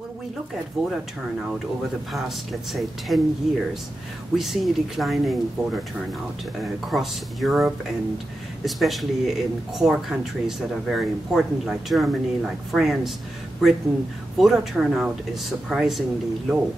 When we look at voter turnout over the past, let's say, 10 years, we see a declining voter turnout uh, across Europe and especially in core countries that are very important, like Germany, like France, Britain. Voter turnout is surprisingly low.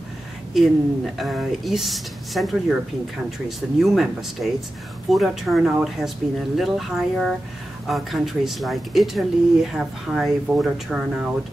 In uh, East Central European countries, the new member states, voter turnout has been a little higher. Uh, countries like Italy have high voter turnout.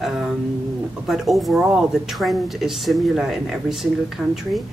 Um, but overall, the trend is similar in every single country.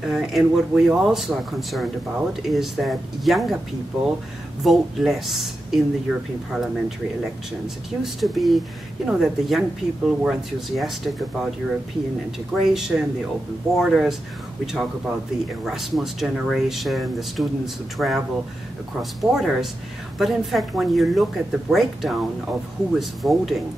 Uh, and what we also are concerned about is that younger people vote less in the European parliamentary elections. It used to be, you know, that the young people were enthusiastic about European integration, the open borders. We talk about the Erasmus generation, the students who travel across borders. But in fact, when you look at the breakdown of who is voting,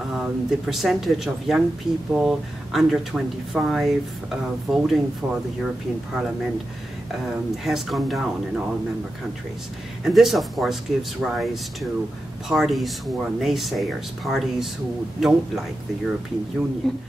um, the percentage of young people under 25 uh, voting for the European Parliament um, has gone down in all member countries. And this, of course, gives rise to parties who are naysayers, parties who don't like the European Union.